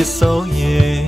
စ်ဆုံးရဲ့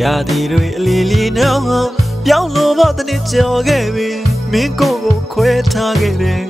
ရာသီတွေအလီလီနောက်ဟောင်းပြောင်းလို့တော့တနေ့ကြော်ခဲ့ပြီမင်းကိုယ်ကိုခွဲထားခဲ့တယ်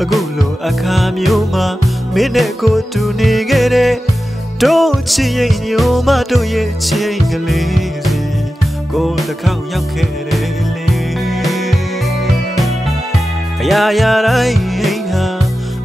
အခုလိုအခါမျိုးမှာမင်းနဲ့ကိုတူနေခဲ့တဲ့တို့ချစ်ရင်ညိုမတို့ရဲ့ချင်းကလေးစီကိုတစ်ခေါက်ရောက်ခဲ့တယ်လေအရာရာတိုင်းဟာ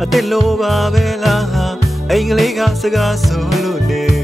အစ်စ်လိုပါပဲလားဟာအင်္ဂလိပ်ကစကားဆိုလို့နေ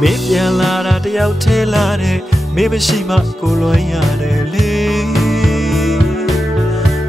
မင်းပြန်လာတာတယောက်ထဲလာတဲ့မင်းမရှိမှကိုလွန်ရတယ်လေ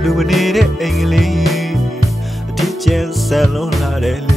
လူမနေတဲ့အင်္ဂလိပ်အထီးကျန်ဆန်လုံးလာတယ်လေ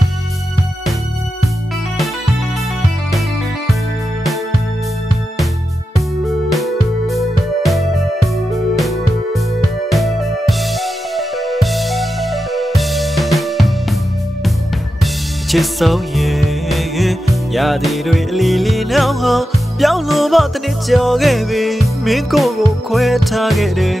ချစ်ဆုံးရဲ့ရာသီတွေအလီလီနောက်ဟောင်းပြောင်းလို့တော့တနေ့ကြော်ခဲ့ပြီမင်းကိုယ်ကိုခွဲထားခဲ့တယ်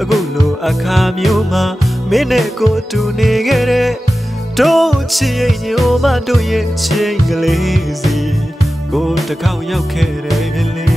အခုလိုအခါမျိုးမှာမင်းနဲ့ကိုတူနေခဲ့တဲ့တို့ချစ်ရင်ညိုမတို့ရဲ့ချင်းကလေးစီကိုတစ်ခေါက်ရောက်ခဲ့တယ်လေ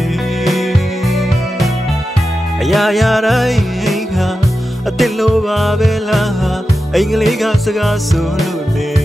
အရာရာတိုင်းကအစ်စ်လိုပါပဲလားအင်္ဂလိပ်ကစကားဆိုလို့နေ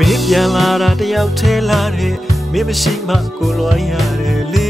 မင်းပြန်လာတာတယောက်ထဲလာတဲ့မင်းမရှိမှကိုလွန်ရတယ်လေလူ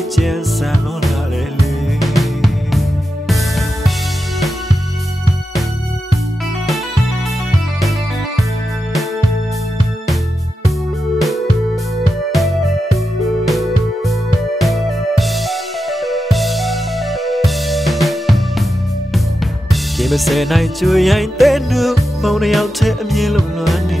ဒီမစဲနိုင်ကျွေရင်တဲ့နုမုံရောက်တဲ့အမြင်လုံးလွမ်းနေ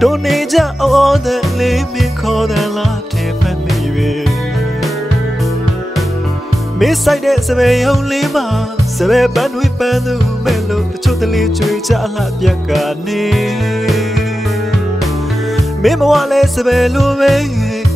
တို့နေကြအော်တဲ့လေးမခေါ်တယ်လားတဲ့ဖက်မိပဲမေးဆိုင်တဲ့စပယ်ယုံလေးမှာစပယ်ပန်းတွေပန်းသူမဲ့လို့တချို့တလေးကျွေကြအလှပြက်ကနေမင်းမဝလဲစပယ်လိုပဲ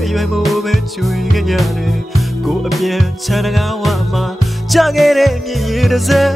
အရွယ်မိုးပဲကျွေခဲ့ရတယ်ကိုအပြန်ချမ်းတကားဝမှာကြခဲ့တဲ့မြည်ရည်တစ်စက်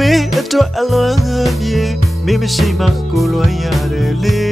မင်းအတွက်အလွန်ပြေမင်းမရှိမှကိုလွန်ရတယ်လေ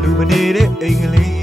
လူမနေတဲ့အင်္ဂလိပ်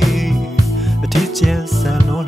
အထီးကျန်ဆန်လို့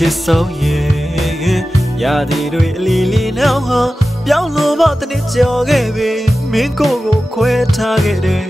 ချစ်ဆုံးရဲ့ရာသီတွေအလီလီနောက်ဟောင်းပြောင်းလို့တော့တနေ့ကြော်ခဲ့ပြီမင်းကိုယ်ကိုခွဲထားခဲ့တယ်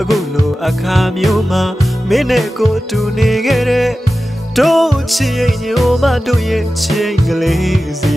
အခုလိုအခါမျိုးမှာမင်းနဲ့ကိုတူနေခဲ့တဲ့တို့ချစ်ရင်ညိုမတို့ရဲ့ချင်းကလေးစီ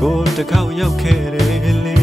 ကိုတစ်ခေါက်ရောက်ခဲ့တယ်လေ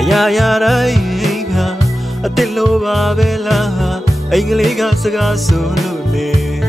အရာရာတိုင်းကအစ်စ်လိုပါပဲလားအင်္ဂလိပ်ကစကားဆိုလို့နေ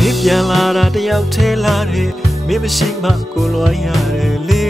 မင်းပြန်လာတာတယောက်ထဲလာတဲ့မင်းမရှိမှကိုလွန်ရတယ်လေ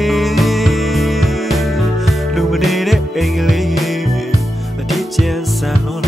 လူမနေတဲ့အင်္ဂလိပ်အတိကျန်ဆန်လို့လာတယ်လေ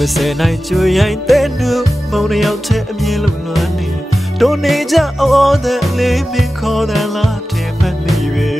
မစဲနိုင်ကျွေရင်တဲ့နုမုံရောက်တဲ့အမြင်လုံးလွမ်းနေတို့နေကြအော်တဲ့လေးမင်းခေါ်တယ်လားတဲ့မနေပဲ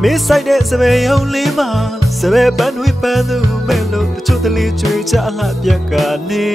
မေးဆိုင်တဲ့စပယ်ယုံလေးမှာစပယ်ပန်းတွေပန်းသူမဲ့လို့တချို့တလေးကျွေကြအလှပြက်ကနေ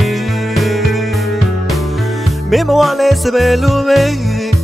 မင်းမဝလဲစပယ်လိုပဲ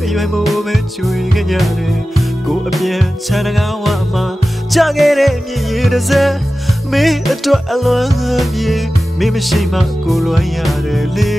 အရွယ်မိုးပဲကျွေခဲ့ရတယ်ကိုအပြန်ချမ်းတကားဝမှာကြခဲ့တဲ့မြည်ရည်တစ်စက် မမင်းအတွက်အလွမ်းပြေမင်းမရှိမှကိုလွမ်းရတယ်လေ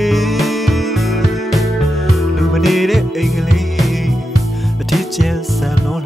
လူမနေတဲ့အိမ်ကလေးအထီးကျန်ဆန်လုံး